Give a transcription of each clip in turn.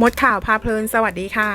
มดข่าวพาเพลินสวัสดีค่ะ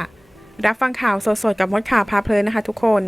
รับฟังข่าวสดๆกับมดข่าวพาเพลินนะคะทุกคน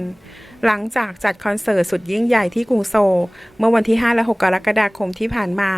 หลังจากจัดคอนเสิร์ตสุดยิ่งใหญ่ที่กรุงโซลเมื่อวันที่ 5 และ 6 กรกฎาคมที่ผ่านมา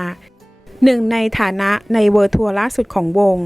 หนึ่งในฐานะในเวอร์ทัวร์ล่าสุดของวง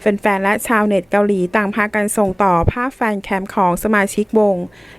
แฟนๆ และชาวเน็ตเกาหลีต่างพากันส่งต่อภาพแฟนแคมของสมาชิกวง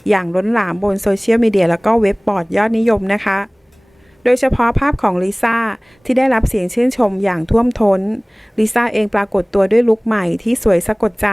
อย่างล้นหลามบนโซเชียลมีเดียแล้วก็เว็บบอร์ดยอดนิยมนะคะ โดยเฉพาะภาพของลิซ่าที่ได้รับเสียงชื่นชมอย่างท่วมท้น ลิซ่าเองปรากฏตัวด้วยลุคใหม่ที่สวยสะกดใจ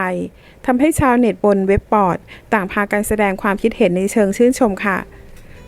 ทำให้ชาวเน็ตบนเว็บบอร์ด ต่างพากันแสดงความคิดเห็นในเชิงชื่นชมค่ะ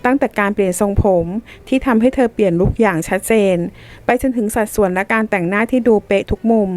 ตั้งแต่การเปลี่ยนทรงผมที่ทำให้เธอเปลี่ยนลุคอย่างชัดเจน ไปจนถึงสัดส่วนและการแต่งหน้าที่ดูเป๊ะทุกมุม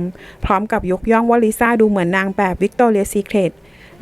พร้อมกับยกย่องว่าลิซ่าดูเหมือนนางแบบวิกตอเรียซีเครต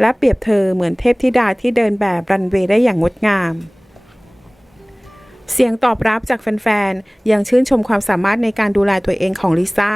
และเปรียบเธอเหมือนเทพธิดาที่เดินแบบรันเวย์ได้อย่างงดงาม เสียงตอบรับจากแฟนๆ ยังชื่นชมความสามารถในการดูแลตัวเองของลิซ่า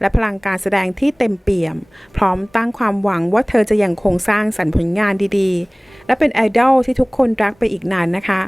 และพลังการแสดงที่เต็มเปี่ยม พร้อมตั้งความหวังว่าเธอจะยังคงสร้างสรรค์ผลงานดีๆ และเป็นไอดอลที่ทุกคนรักไปอีกนานนะคะ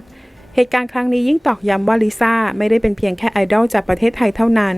เหตุการณ์ครั้งนี้ยิ่งตอกย้ำว่าลิซ่าไม่ได้เป็นเพียงแค่ไอดอลจากประเทศไทยเท่านั้น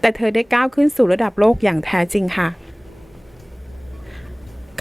แต่เธอได้ก้าวขึ้นสู่ระดับโลกอย่างแท้จริงค่ะ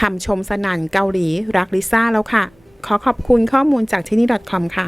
คำชมสนั่นเกาหลีรักลิซ่าแล้วค่ะ ขอขอบคุณข้อมูลจากที่นี่ .com ค่ะ